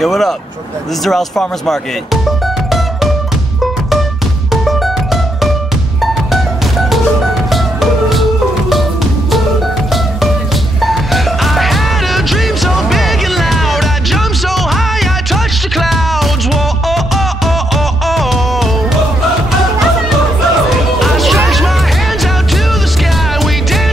Yo, what up? This is Doral Farmers Market.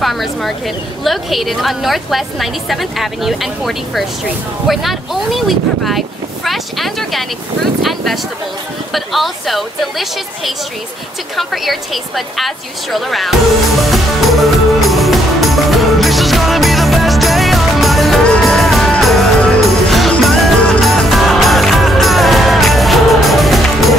Farmers Market located on Northwest 97th Avenue and 41st Street, where not only we provide fresh and organic fruits and vegetables, but also delicious pastries to comfort your taste buds as you stroll around.